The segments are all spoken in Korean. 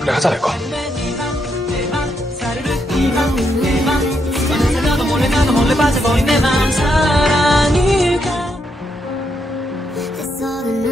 그래 하자 내 거.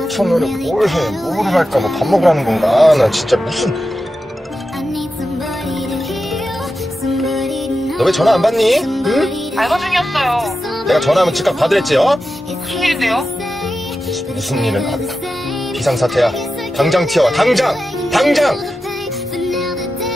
처음에 뭘 해? 뭐를 할까? 뭐 밥 먹으라는 건가? 나 진짜 무슨 너 왜 전화 안 받니? 응? 알바 중이었어요. 내가 전화하면 즉각 받으랬지 어? 무슨 일인데요? 무슨 일은 알까? 비상사태야 당장 튀어와 당장! 당장!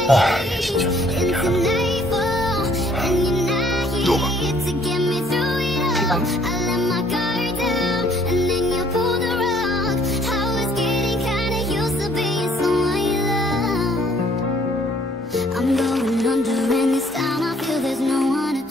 아 진짜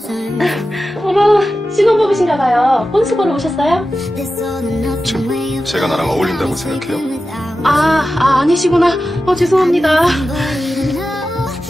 turn to. 어머, 신혼부부신가 봐요. 혼수 보러 오셨어요? This 제가 나랑 어울린다고 생각해요? 아, 아 아니시구나. 어, 죄송합니다.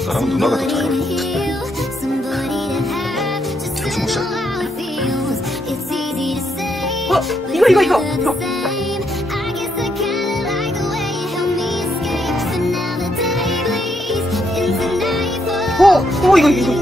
나랑 누나가 더 잘 어울릴 것 같은데 살. 어, 이거, 이거, 이거. 이거. 어, 어, 이거, 이거.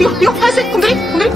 이거, 이거, 하얀색 공들이? 공들이?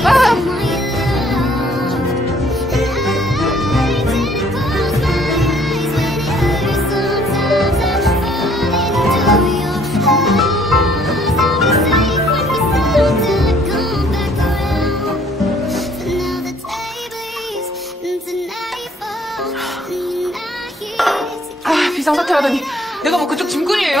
비상사태라더니. 내가 뭐 그쪽 짐꾼이에요?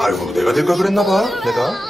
아이고 내가 될까 그랬나 봐 내가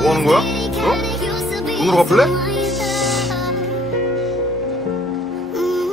뭐 하는 거야? 어? 돈으로 갚을래?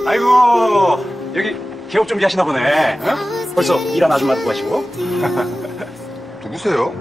아이고 여기 개업 준비하시나 보네. 어? 벌써 일한 아줌마도 구하시고. 누구세요?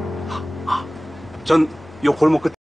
전 요 골목 끝.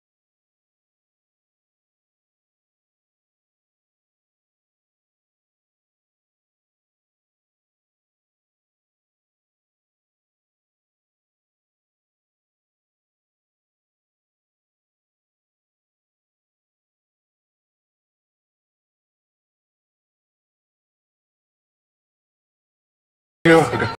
그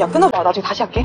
야, 끊어봐. 나중에 다시 할게.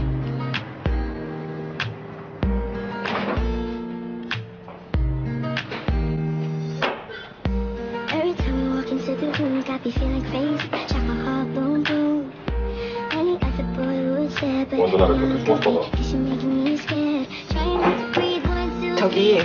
저기,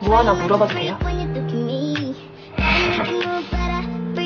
뭐 하나 물어봐도 돼요?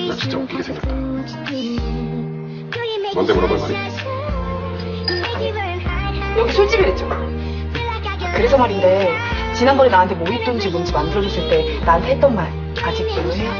나 진짜 웃기게 생겼다. 뭔데 물어볼 말이? 술집이랬죠? 그래서 말인데, 지난번에 나한테 모히또인지 뭔지 만들어줬을 때 나한테 했던 말 아직 기억해요?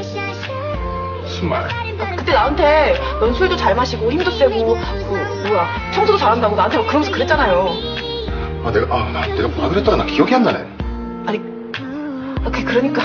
무슨 말? 그때 나한테 넌 술도 잘 마시고 힘도 세고 그 뭐야 청소도 잘한다고 나한테 막 그러면서 그랬잖아요. 아 내가 아 나- 내가 뭐라 그랬더라 나 기억이 안 나네. 아니 아, 그 그러니까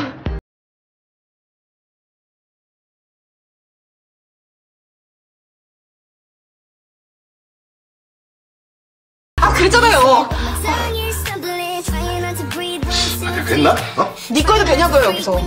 그랬잖아요. 아 내가 그랬나? 어? 네 거도 되냐고요 여기서.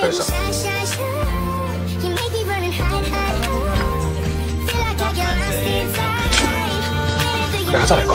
그래서? 그래 하자 할까?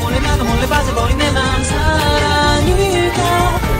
몰래 나도 몰래 빠져버린 내 맘 사랑일까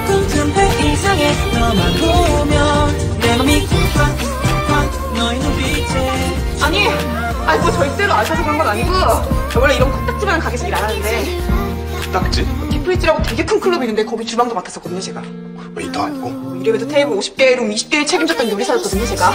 궁금해 이상해 너만 보면 내 맘이 꽉꽉 너의 눈빛에 아니 아니 뭐 절대로 안 사서 그런 건 아니고 저 원래 이런 코딱지만 가게에서 일 안 하는데 딱지? 디프리지라고 되게 큰 클럽이 있는데 거기 주방도 맡았었거든요 제가. 웨이터 아니고? 이래봬도 테이블 50개, 룸 20개를 책임졌던 요리사였거든요 제가.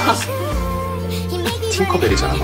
팅커벨이잖아 너.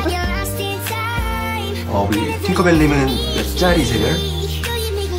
time. 어, 우리 팅커벨님은 몇 짜리세요? Me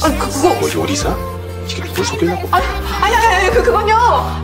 아니 그 그거 뭐 요리사? 이게 누굴 속이려고? 아니, 아니, 아니, 아니, 그, 그건요.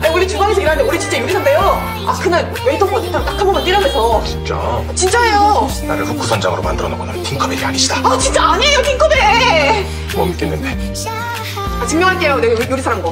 아니, 우리 주방에서 일하는데 우리 진짜 요리사인데요. 아, 그날 웨이터가 일단 딱한 번만 뛰라면서. 진짜 진짜예요. 나를 후쿠 선장으로 만들어 놓고 너는 팅커벨이 아니시다. 아, 진짜 아니에요, 팅커벨. 못 믿겠는데. 아, 증명할게요. 내가 요- 요리사란 거.